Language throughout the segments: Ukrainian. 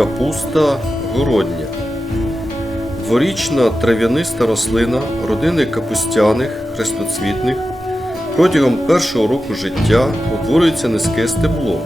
Капуста городня. Дворічна трав'яниста рослина родини капустяних хрестоцвітних протягом першого року життя утворюється низьке стебло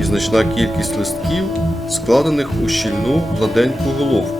і значна кількість листків, складених у щільну гладеньку головку.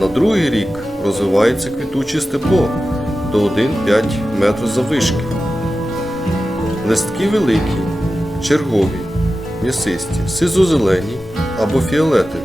На другий рік розвивається квітуче стебло до 1,5 метру заввишки. Листки великі, чергові, м'ясисті, сизо-зелені або фіолетові.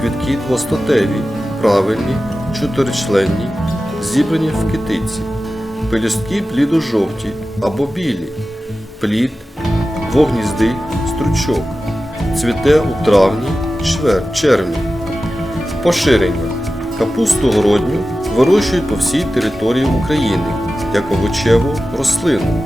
Квітки двостатеві, правильні, чотиричленні, зібрані в китиці. Пелюстки блідо-жовті або білі. Плід, двогніздий, стручок. Цвіте у травні, чвер- червні. Поширення. Капусту городню вирощують по всій території України як овочеву рослину.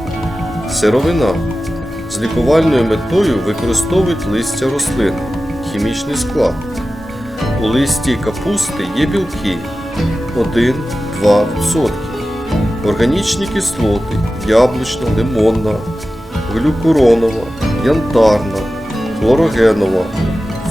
Сировина. З лікувальною метою використовують листя рослин, хімічний склад. У листі капусти є білки 1-2%, органічні кислоти яблучна, лимонна, глюкуронова, янтарна, хлорогенова,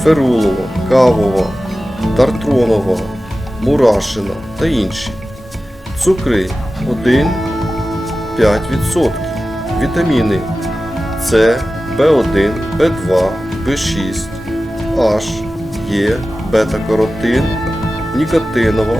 ферулова, кавова, тартронова, мурашина та інші. Цукри 1-5%. Вітаміни С, В1, В2, В6, H, Е, бета-каротин, нікотинова,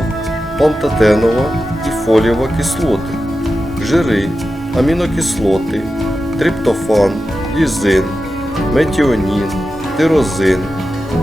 пантотенова і фолієва кислоти, жири, амінокислоти, триптофан, лізин, метіонін, тирозин,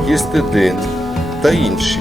гістидин та інші.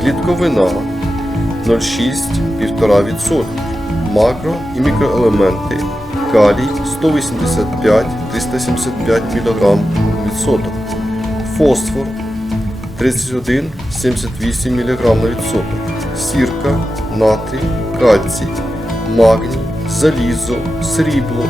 Клітковина 0,6-1,5%. Макро і мікроелементи. Калій 185-375 мг відсоток. Фосфор 31-78 мг на відсоток. Сірка, натрій, кальцій, магній, залізо, срібло,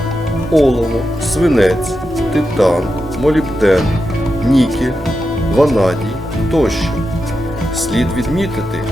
олово, свинець, титан, молібден, нікель, ванадій тощо. Слід відмітити,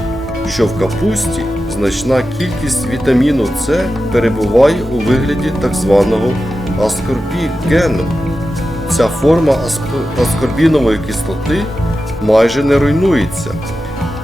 що в капусті значна кількість вітаміну С перебуває у вигляді так званого аскорбігену. Ця форма аскорбінової кислоти майже не руйнується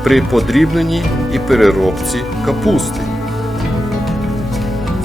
при подрібненні і переробці капусти.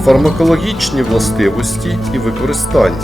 Фармакологічні властивості і використання.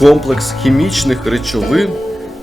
Комплекс хімічних речовин,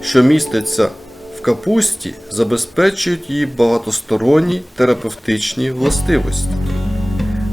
що містяться в капусті, забезпечують її багатосторонні терапевтичні властивості.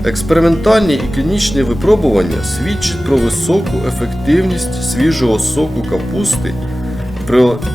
Експериментальні і клінічні випробування свідчать про високу ефективність свіжого соку капусти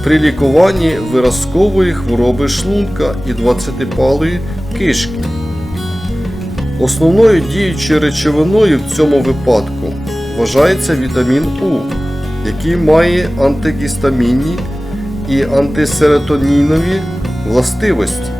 при, лікуванні виразкової хвороби шлунка і 20-палої кишки. Основною діючою речовиною в цьому випадку вважається вітамін У, який має антигістамінні і антисеретонінові властивості,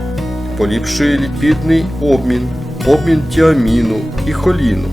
поліпшує ліпідний обмін, обмін тіаміну і холіну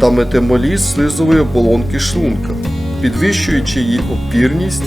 та метаболіз слизової оболонки шлунка, підвищуючи її опірність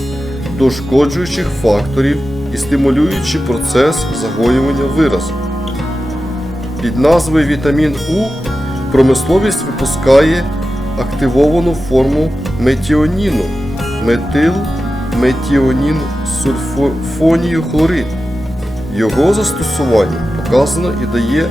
до шкоджуючих факторів і стимулюючи процес загоювання виразу. Під назвою вітамін У промисловість випускає активовану форму метіоніну метил метіонін сульфонію хлорид. Його застосування показано і дає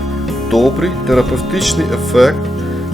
добрий терапевтичний ефект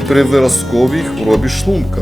при виразковій хворобі шлунка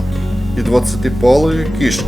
і 20-палої кишки.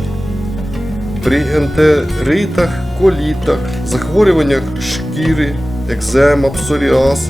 При ентеритах, колітах, захворюваннях шкіри, екзема, псоріаз,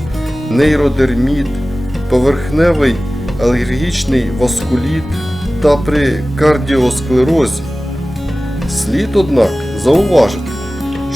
нейродерміт, поверхневий алергічний васкуліт та при кардіосклерозі. Слід, однак, зауважити,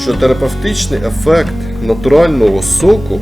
що терапевтичний ефект натурального соку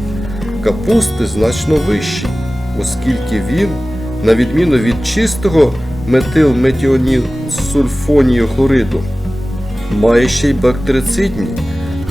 капусти значно вищий, оскільки він, на відміну від чистого метилметіонілсульфонію хлориду, має ще й бактерицидні,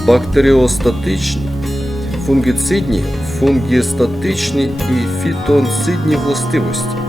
бактеріостатичні, фунгіцидні, фунгістатичні і фітонцидні властивості.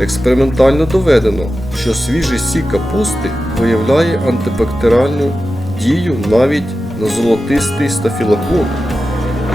Експериментально доведено, що свіжий сік капусти виявляє антибактеріальну дію навіть на золотистий стафілокок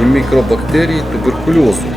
і мікробактерії туберкульозу.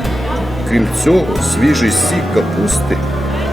Крім цього, свіжий сік капусти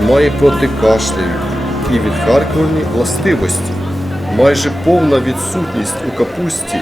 має протикашляві і відхаркувальні властивості, Майже повна відсутність у капусті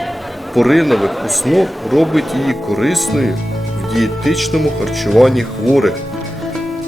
поринових основ робить її корисною в дієтичному харчуванні хворих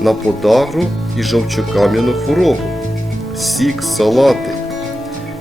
на подагру і жовчокам'яну хворобу, сік, салати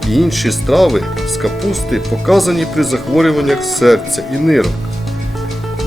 і інші страви з капусти показані при захворюваннях серця і нирок.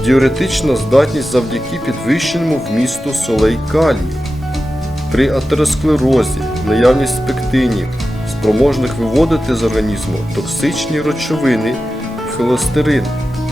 Діуретична здатність завдяки підвищеному вмісту солей калію. При атеросклерозі наявність пектинів, спроможних виводити з організму токсичні речовини, холестерин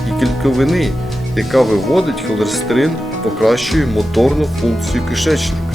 і кільковини, яка виводить холестерин, покращує моторну функцію кишечника.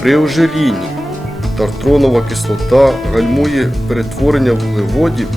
При ожирінні тартронова кислота гальмує перетворення вуглеводів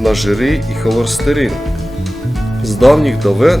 на жири і холестерин. З давніх давен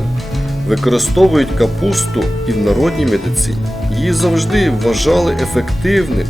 використовують капусту і в народній медицині. Її завжди вважали ефективним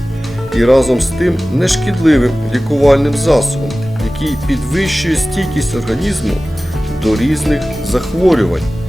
і разом з тим нешкідливим лікувальним засобом, який підвищує стійкість організму до різних захворювань.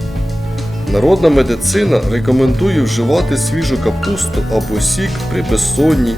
Народна медицина рекомендує вживати свіжу капусту або сік при безсонні,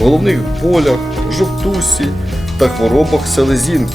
головних болях, жовтусі та хворобах селезінки.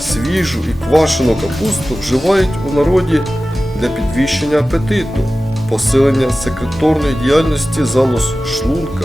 Свіжу і квашену капусту вживають у народі для підвищення апетиту, посилення секреторної діяльності залоз шлунка,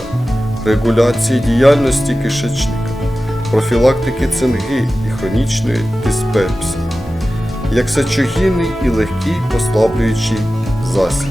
регуляції діяльності кишечника, профілактики цинги і хронічної диспепсії, як сечогінний і легкий послаблюючий засіб.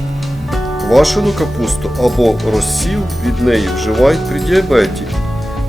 Квашену капусту або розсіл від неї вживають при діабеті,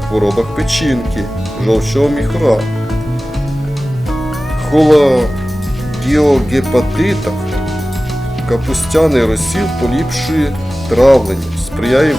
хворобах печінки, жовчного міхора, холодіогепатитах. Капустяний розсіл поліпшує травлення, сприяє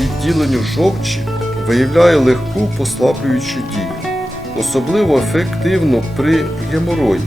відділенню жовчі, виявляє легку послаблюючу дію. Особливо ефективно при геморої.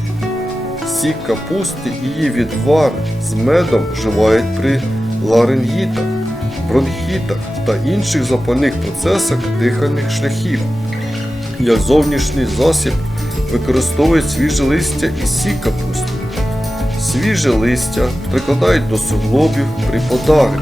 Сік капусти і її відвар з медом вживають при ларингітах, бронхітах та інших запальних процесах дихальних шляхів. Як зовнішній засіб використовують свіже листя і сік капусти. Свіже листя прикладають до суглобів при подагрі.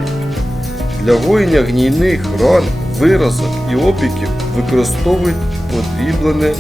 Для гоєння гнійних ран, виразок і опіків використовують подріблене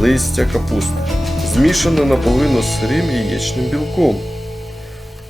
листя капусти, змішане наполовину з сирим яєчним білком.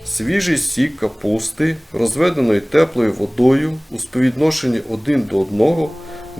Свіжий сік капусти, розведеної теплою водою у співвідношенні один до одного,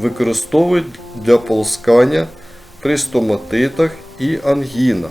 використовують для полоскання при стоматитах і ангінах.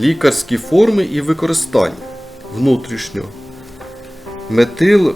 Лікарські форми і використання внутрішньо.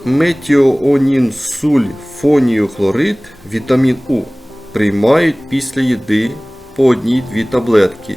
Метіоонінсульфоніохлорид, вітамін У приймають після їди по одній-дві таблетки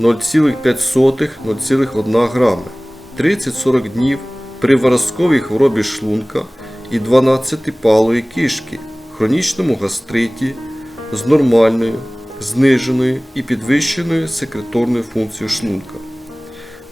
0,5-0,1 грами 30-40 днів при виразковій хворобі шлунка і 12-палої кишки, хронічному гастриті з нормальною, зниженою і підвищеною секреторною функцією шлунка.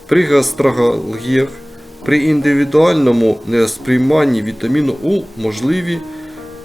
При гастрогалгіях, при індивідуальному несприйманні вітаміну У можливі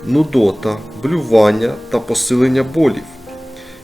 нудота, блювання та посилення болів,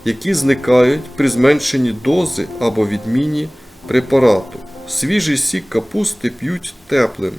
які зникають при зменшенні дози або відміні препарату. Свіжий сік капусти п'ють теплим.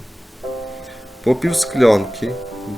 По півсклянки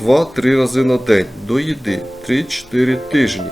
2-3 рази на день до їди 3-4 тижні.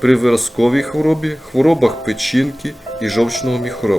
При виразковій хворобі, хворобах печінки і жовчного міхора.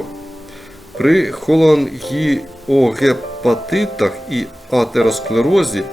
При холангіогепатитах і атеросклерозі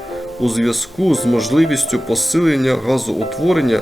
у зв'язку з можливістю посилення газоутворення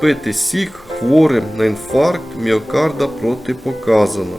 пити сік хворим на інфаркт міокарда протипоказано.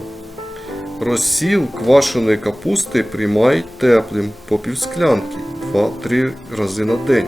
Розсіл квашеної капусти приймають теплим по півсклянки 2-3 рази на день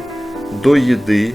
до їди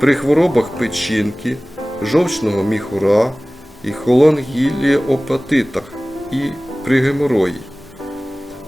при хворобах печінки, жовчного міхура і холангіліопатитах і при геморої.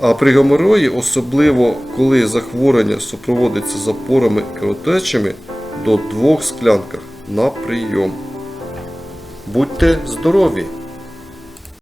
А при геморої, особливо коли захворювання супроводиться запорами і кровотечами, до двох склянках на прийом. Будьте здорові!